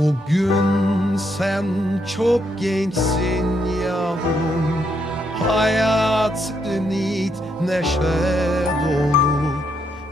Bugün sen çok gençsin yavrum. Hayat ümit neşe dolu.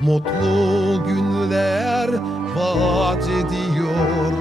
Mutlu günler vaat ediyor.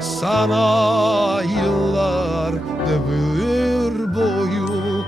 Sana yıllar ömür boyu.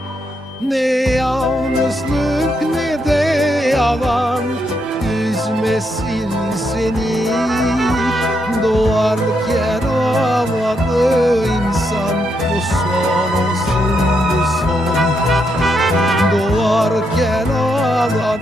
Ne yalnızlık ne de yalan. Üzmesin seni Doğarken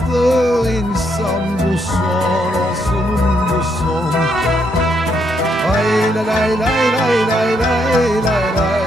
ağladı insan Bu son olsun bu son Ay lay lay lay lay lay lay lay lay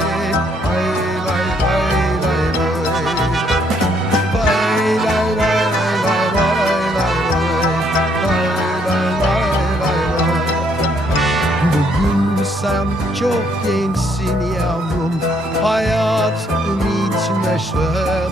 sen çok gençsin yavrum Hayat ümit neşe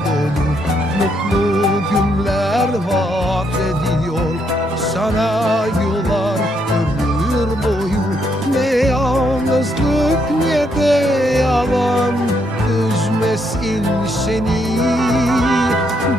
dolu Mutlu günler vaat ediyor. Sana yıllar ömür boyu. Ne yalnızlık ne de yalan. Üzmesin seni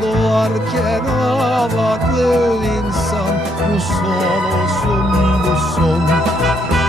Doğarken ağladı insan. Bu son olsun bu son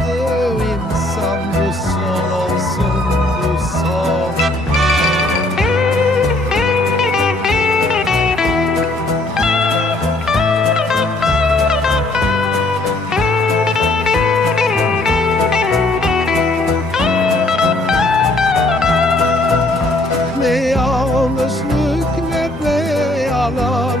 yanlışlık ve yalan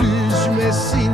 düşmesin